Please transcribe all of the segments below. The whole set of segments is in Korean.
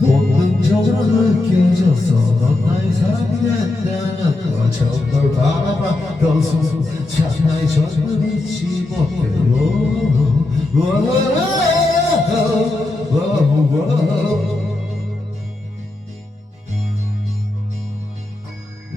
감정으로 느껴졌어 넌 나의 사람이 됐다는 걸 처음 널 바라봐. 별수 참 나의 전부 잊지 못해.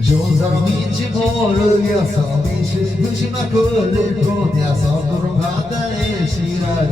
좋은 사람인지 모르겠어. 미친 듯이 막 끌릴 뿐이야. 서투른 바다의 시간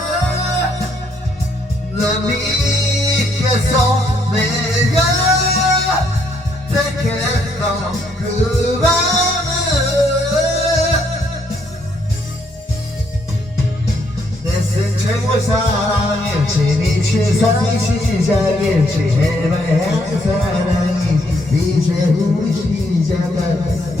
사랑일지 미친 사랑의 시작일지 해봐야 하는 사랑이 이제 우리 시작할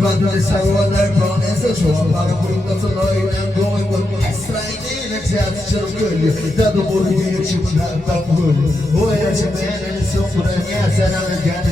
봤는데 사고가 날 보내서 좋아 바로 부린 것은 너희랑 going with S라인이는 자수처럼 끌려. 나도 모르게 욕심을 한방 흘려 오해하지 매는 속으로냐 사랑을 가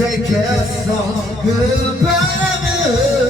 되겠어 그 바람은